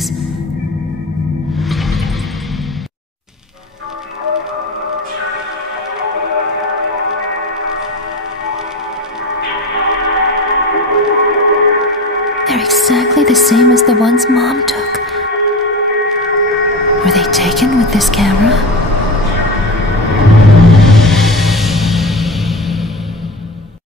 us.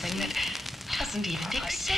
Something that doesn't even exist?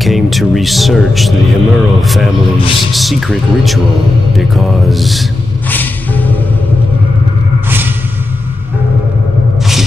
Came to research the Himuro family's secret ritual because.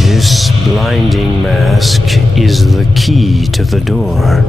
This blinding mask is the key to the door.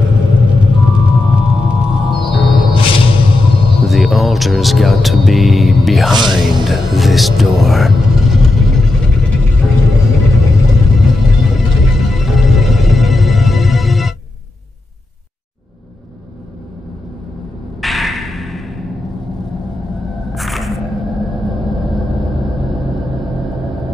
The altar's got to be behind this door.